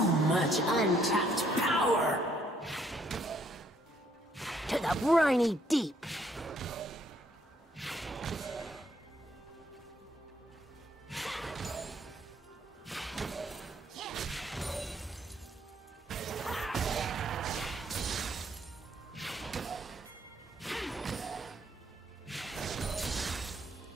So much untapped power! To the briny deep!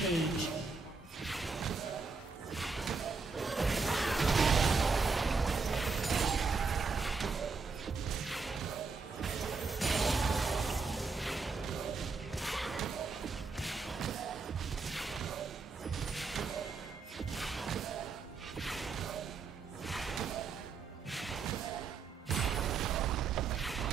Rampage.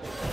you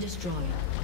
destroyed.